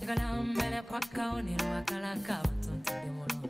tegala mbere kwa kaonero akalaka abatonto ndi mulungi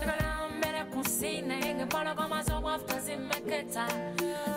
tegala mbere ku nsina nga empologoma z'obwafuta zimmeketa.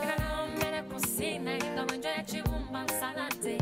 Tegala mbere ku nsina nga bwenjo ekibumba nsalate.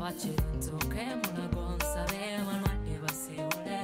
Wakiri ntuuke mulago nsabe abalwadde basiibule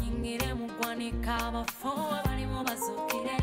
nyingire mu ggwanika abafu abalimu bazuukire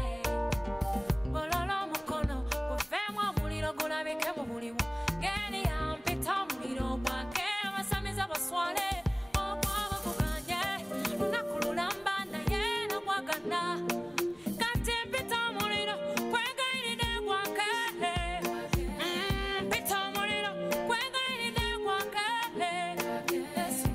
bolola omukono guveemu omuliro gulabike mu bulimu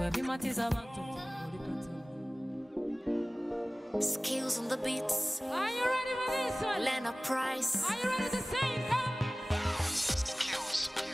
ebintu ebimatiza Skills on the beats. Are you ready for this one? Lena Price. Are you ready to sing?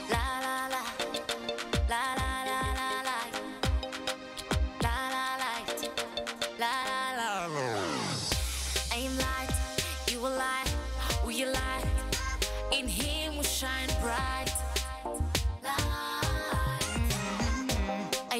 La la la. La la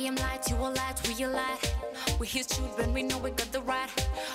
am light, you are light, we are light. We His children, we know we got the right.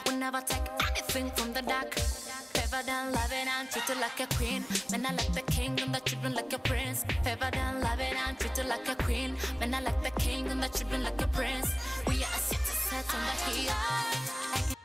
We never take anything from the dark. Favor than loving and treated like a queen. Men I like the king and the children like a prince. Favor than loving and treated like a queen. Men I like the king and the children like a prince. We are city set on the hill. I can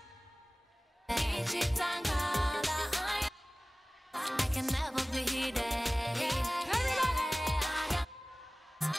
I- I can never be hidden.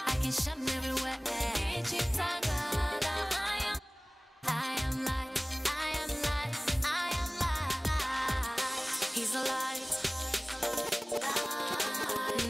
I can shine everywhere. Ichitangala, I am, light, I am light, I am light. He's a light.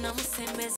Namusembeza